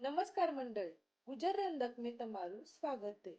नमस्कार मंडळी गुजर रंधक मी तुम्हाला स्वागत आहे.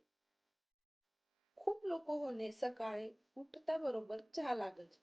खूप लोक होणे सकाळी उठता बरोबर चहा लागत.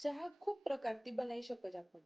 चहा खूप प्रकारची बनाई शकत आपण.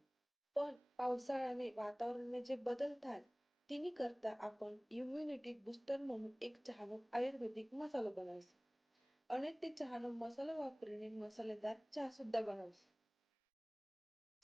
पण पावसाळ्याने वातावरणाने जे बदलतात तिने करता आपण इम्युनिटी बूस्टर म्हणून एक चहा आयुर्वेदिक मसालो बनवतो ते चहा ચહાનો मसाला वापरून मसालेदार चहा सुद्धा बनवस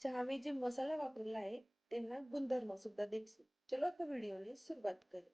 चहा मी जे मसाला वापरला आहे त्यांना गुणधर्म सुद्धा देतो ચલો તો વિડીયોની શરૂઆત કરીએ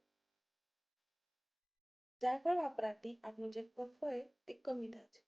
જાયફળ વાપરાતી આપણું જે કફ હોય તે કમી થાય છે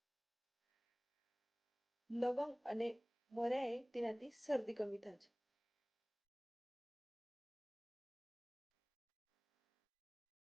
લવંગ અને મોરાએ તેનાથી શરદી કમી થાય છે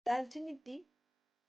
દાલચીનીથી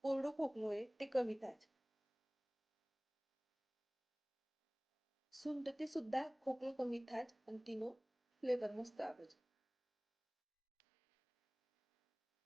કોરડું ખોખલું હોય તે કમી થાય છે સુંઠથી સુદ્धा ખોખલું કમી થાય અને તેનો ફ્લેવર મસ્ત આવે છે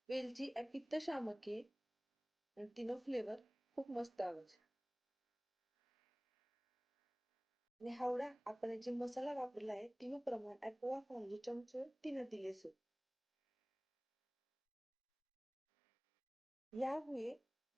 वेलची पित्तशामके आणि तिनो फ्लेवर खूप मस्त आवडते आणि हावडा आपण जे मसाला वापरला आहे तिनो प्रमाण अॅक्वा फांगी चमचे तिनं दिले सो या हुए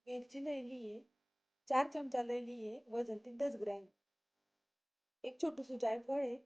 वेलची लैली आहे चार चमचा लैली आहे वजन ती दस ग्रॅम. एक छोटूसू जायफळ आहे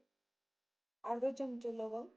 अर्धा चमचो लवंग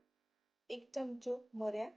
एक चमचो मऱ्या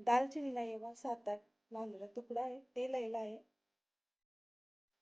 दालचिनीला एव्हा सात आठ लहानला तुकडा आहे ते लिहिला आहे.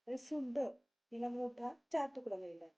आणि सुंद तिला मोठा चार तुकडा लिहिला आहे.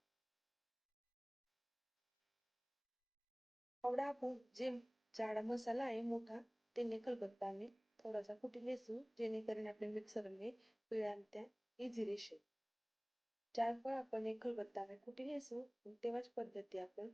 आवडा आपण जे जाडा मसाला आहे मोठा त्याने कलकत्ता आम्ही थोडासा कुठे नेसू जेणेकरून आपल्या मिक्सरने पिळ्या इझी रेशे चार फळ आपण एक खलबत्ता कुठे नेसू तेव्हाच पद्धती आपण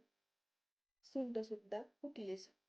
सुंद सुद्धा कुठे नेसू.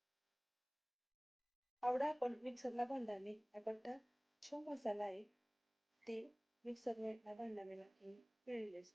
आवडा आपण मिक्सरला भांडाने आपण जो मसाला आहे ते मिक्सरला भांडावेला मिळेलच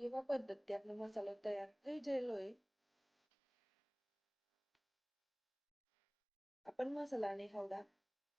किंवा पद्धती आपला मसाला तयार केलेलो आहे आपण मसाला आणि हावडा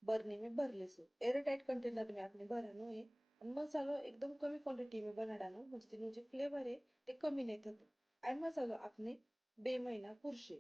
ने मी भरलेसो एअरटाईट कंटेनर मी आपण भरणू आहे. અને મસાલો એકદમ કમી ક્વોન્ટિટી में બનાવવાનો म्हणजे તેનું જે ફ્લેવર છે તે કમી નહીં થતું આ મસાલો આપણે બે મહિના પૂરશે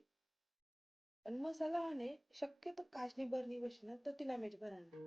અને મસાલાને શક્ય તો કાચની બરની વસ્તુના તો તેના મેં જ ભરાવાનું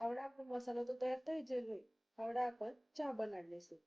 આવડા આપણો મસાલો તો તૈયાર થઈ ગયેલો હોય આવડા आपण ચા બનાવી લેશું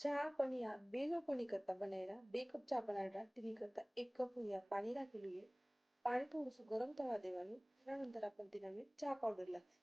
ચા आपण या બે લોકોની કરતા બનાવેલા બે કપ ચા બનાવેલા તેની કરતા એક કપ या પાણી રાખેલું છે પાણી થોડુંસું ગરમ થવા દેવાનું त्यानंतर आपण તેનામાં ચા પાવડર લાગશે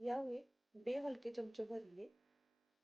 यामुळे બે હલકે ચમચો ભરીને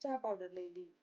ચા પાવડર લઈ લીધી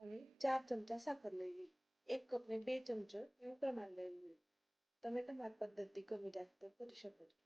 અને ચાર ચમચા સાકર લઈ લીધી એક કપને બે ચમચો એવું પ્રમાણ લઈ લીધું તમે તમારી પદ્ધતિ કમી જાસ્ત કરી શકો છો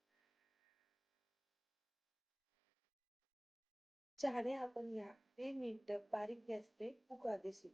चहाने आपण या वीस मिनिटं बारीक गॅसने उकळा देशील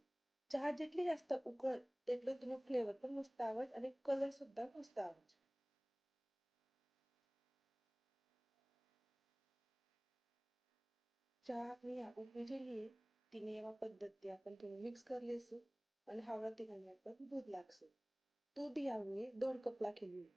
चहा जेटली जास्त उकळ तेटलो तुला फ्लेवर पण मस्त आवड आणि कलर सुद्धा मस्त आवड चहा मी आपण भिजेली आहे तिने એવા પદ્ધતિ आपण થોડું મિક્સ કરી લેશું અને હાવડા તીખાની આપણે દૂધ લાગશે દૂધ આવડે દોઢ કપ લાખેલું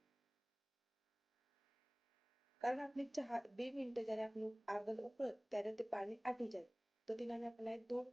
कारण કારણ આપણે ચા બે મિનિટે જ્યારે આપણું આગળ ઉકળે ત્યારે તે પાણી આટી જાય તો તેના આપણે દોઢ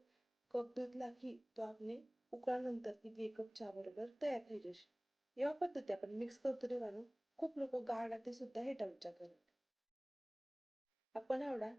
કપ દૂધ નાખી તો આપણે ઉકળાનंतरથી બે કપ ચા बरोबर तयार થઈ જશે या पद्धती आपण मिक्स करतो रेवानं खूप लोक गाळला ते सुद्धा हेटावच्या करत आपण एवढा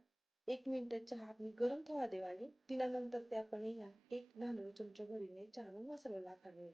एक मिनिट चहा आपण गरम थवा देवाने तिनानंतर ते आपण ह्या एक नानळ चमचा भरीने चहानं मसाला टाकावे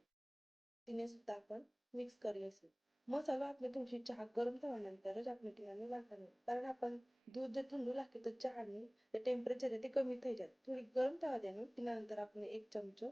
तिने सुद्धा आपण मिक्स करायचे मसाला आपल्या तुमची चहा गरम झाल्यानंतरच आपण ठिकाणी वाटायला कारण आपण दूध जर थंडू लागते तर चहाने ते टेम्परेचर आहे ते कमी थोडी गरम तवा द्यावी त्यानंतर आपण एक चमचो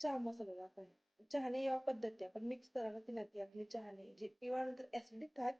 चहा मसाला टाकायला चहाने या पद्धती आपण मिक्स करायला तिनाती आपली चहाने जे पिवानंतर ऍसिडिक थात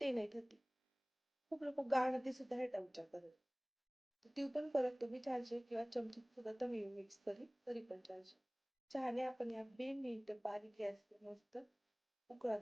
ते नाही थती खूप लोक गाळणाती सुद्धा ह्याचा विचार करत ती पण परत तुम्ही चारशे किंवा चमचे सुद्धा तुम्ही मिक्स करी तरी पण चारशे. चहाने आपण या बे मिनिट बारीक गॅस मस्त उकळा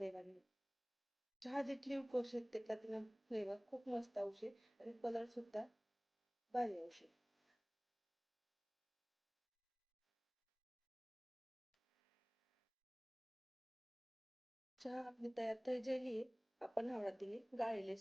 चहा जितली औषध त्यातला तिला फ्लेवर खूप मस्त औषध आणि कलर सुद्धा भारी औषध चहा आपली तयार तर झाली आहे. आपण हवळा दिली गाळलेले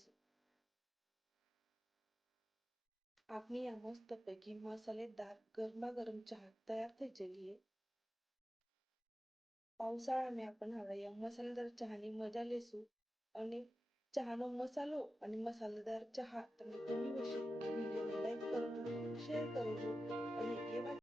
आपली या मस्तपैकी मसालेदार गरमागरम चहा तयार तर झाली आहे. पावसाळा मी आपण हवाया मसालेदार चहाने मजा लेसू आणि चहानो मसालो आणि मसालेदार चहा. तुम्ही दोन्ही तुम्ही व्हिडिओ लाईक करून शेअर करू आणि एवा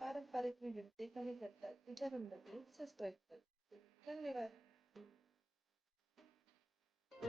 पारंपरिक व्हिडिओ ते कमी करतात तिच्या नंतर सबस्क्राईब करा. धन्यवाद.